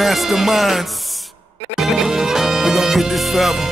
masterminds. We gon' get this forever.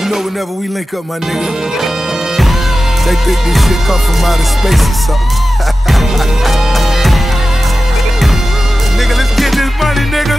You know, whenever we link up, my nigga, they think this shit come from outer space or something. nigga, let's get this money, nigga.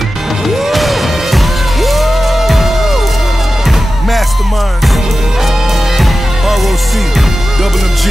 Woo! Woo! Masterminds. ROC, double MG.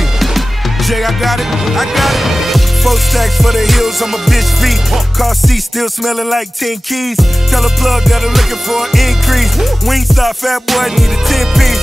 Jay, I got it, I got it. Four stacks for the heels on my bitch feet. Car seat still smelling like 10 keys. Tell a plug that I'm looking for an increase. Wingstop, fat boy, need a 10 piece.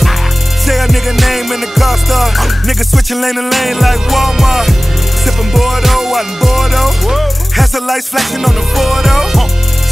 Say a nigga name in the car star. Nigga switching lane to lane like Walmart. Sipping Bordeaux, out in Bordeaux. Has the lights flashing on the Fordo.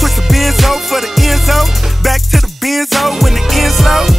Switch the Benzo for the Enzo. Back to the Benzo when the low.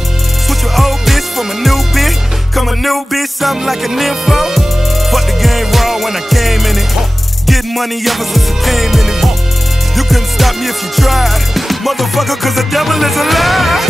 Switch your old bitch from a new bitch. Come a new bitch, something like an info. Money ever since I came in it. You couldn't stop me if you tried. Motherfucker, cause the devil is alive.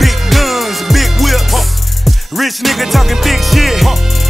Big guns, big whips. Rich nigga talking big shit.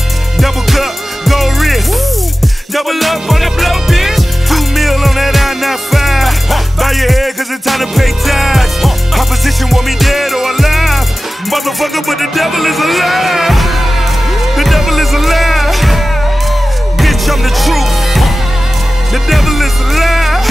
The devil is a alive.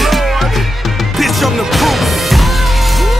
Bitch, I'm the proof.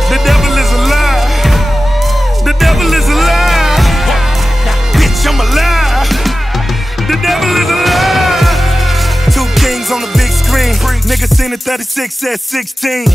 The devil is a alive. The devil is a alive. Bitch, I'm alive. The devil is a alive. Two kings on the big screen. Niggas seen the 36 at 16.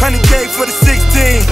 100K for the 16.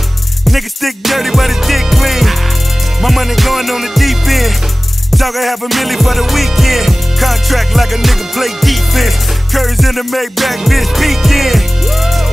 Niggas stick dirty, but his dick clean. My money going on the deep end. Talking half a million for the weekend. Contract like a nigga play defense. Curry's in the Maybach, bitch, peeking.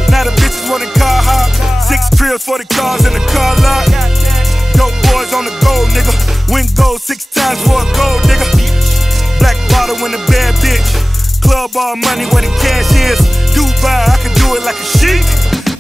Now the bitches want a car hop. Six cribs for the cars in the car lot. Dope boys on the gold, nigga. Win gold six times for a gold, nigga. Black bottle in the bad bitch. Club all money where the cash is. Dubai, I can do it like a sheik.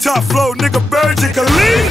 Top flow, nigga, Virgin Khalid.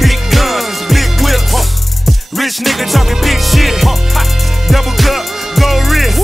Big guns, big whips. Rich nigga talking big shit. Double cup, gold wrist.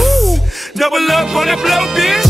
Double up on that blow, bitch.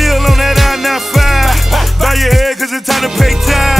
Mil on that I-95. Bow your head cause it's time to pay tax.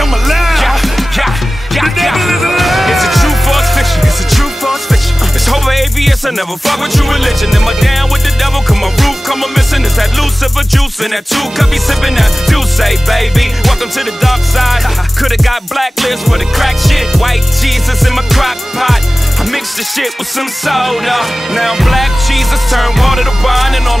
ABS. I never fuck with true religion. Am I down with the devil? Come my roof, come a missing. It's that Lucifer juice and that two cup be sipping that juice, say baby. Welcome to the dark side. Coulda got blacklist for the crack shit. White Jesus in my crock pot. I mixed the shit with some soda. Now I'm black Jesus, turn water to wine, and all